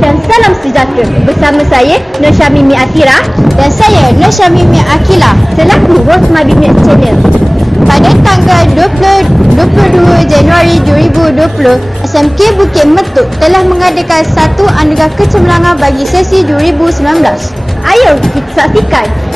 Malaka. Bersama saya, Nur Syamimi Atira dan saya Nur Syamimi Akila selaku host Mabimix Channel. Pada tanggal 20, 22 Januari 2020, SMK Bukit Metuk telah mengadakan satu anugerah kecemerlangan bagi sesi 2019. Ayo kita saksikan.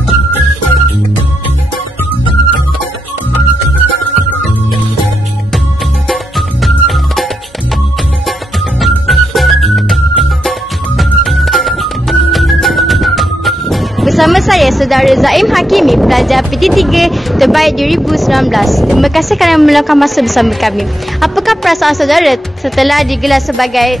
Bersama saya, Saudara Zaim Hakimi, pelajar PT3 terbaik 2019. Terima kasih kerana meluangkan masa bersama kami. Apakah perasaan saudara setelah digelar sebagai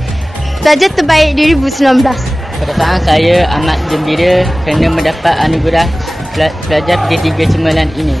pelajar terbaik 2019? Perasaan saya amat gembira kerana mendapat anugerah pelajar PT3 Cemerlang ini.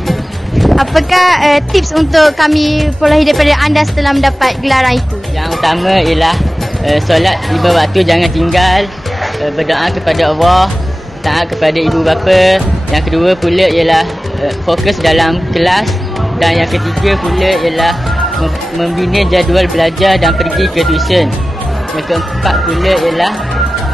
Apakah uh, tips untuk kami perolehi daripada anda setelah mendapat gelaran itu? Yang utama ialah uh, solat lima waktu jangan tinggal, uh, berdoa kepada Allah, taat kepada ibu bapa. Yang kedua pula ialah uh, fokus dalam kelas dan yang ketiga pula ialah membina jadual belajar dan pergi ke tuition. Yang keempat pula ialah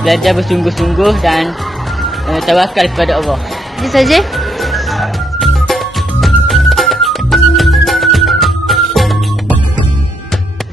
belajar bersungguh-sungguh dan uh, tawakal kepada Allah. Itu saja.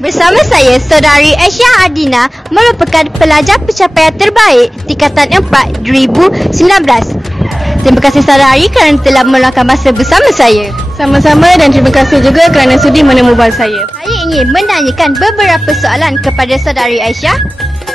Bersama saya, Saudari Aisyah Adina merupakan pelajar pencapaian terbaik tingkatan 4 2019. Terima kasih Saudari kerana telah meluangkan masa bersama saya. Sama-sama dan terima kasih juga kerana sudi menemukan saya. Saya ingin menanyakan beberapa soalan kepada Saudari Aisyah.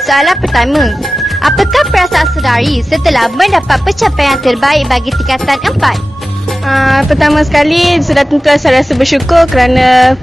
Soalan pertama, apakah perasaan Saudari setelah mendapat pencapaian terbaik bagi tingkatan 4? Uh, pertama sekali sudah tentu saya rasa bersyukur kerana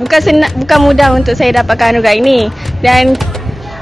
bukan senang, bukan mudah untuk saya dapatkan anugerah ini. Dan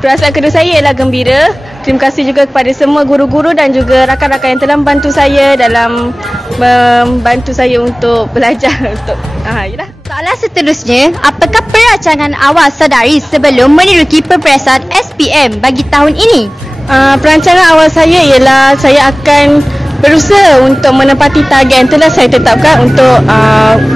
perasaan kedua saya ialah gembira. Terima kasih juga kepada semua guru-guru dan juga rakan-rakan yang telah membantu saya dalam membantu saya untuk belajar untuk ah yalah. Soalan seterusnya apakah perancangan awal sedari sebelum meniruki peperiksaan SPM bagi tahun ini? Uh, perancangan awal saya ialah saya akan berusaha untuk menepati target yang telah saya tetapkan untuk uh,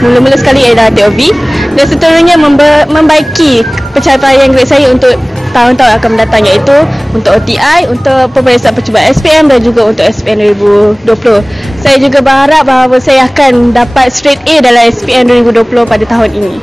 mula-mula sekali ialah TOV dan seterusnya memba- membaiki pencapaian grade saya untuk tahun-tahun akan mendatang iaitu untuk OTI, untuk peperiksaan percubaan SPM dan juga untuk SPM 2020. Saya juga berharap bahawa saya akan dapat straight A dalam SPM 2020 pada tahun ini.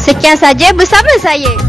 Sekian saja bersama saya.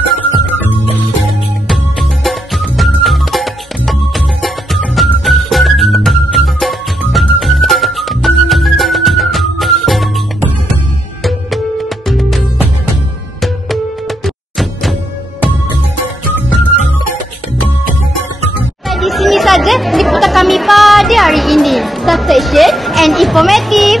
Pada hari ini. Substation and informative.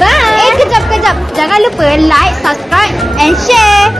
Bye. Eh, kejap, kejap. Jangan lupa like, subscribe and share.